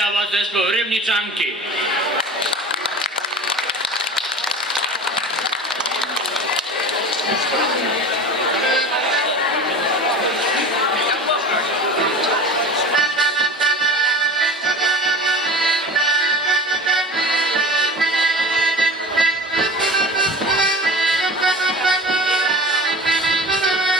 Давайте о воздействии времени танки.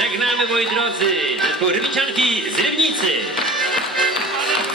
Żegnamy, moi drodzy, zespół Rybniczanki z Rybnicy.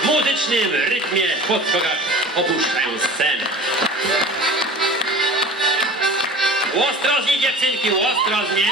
W muzycznym rytmie podskokach opuszczają scenę. Ostrożnie dziewczynki, ostrożnie.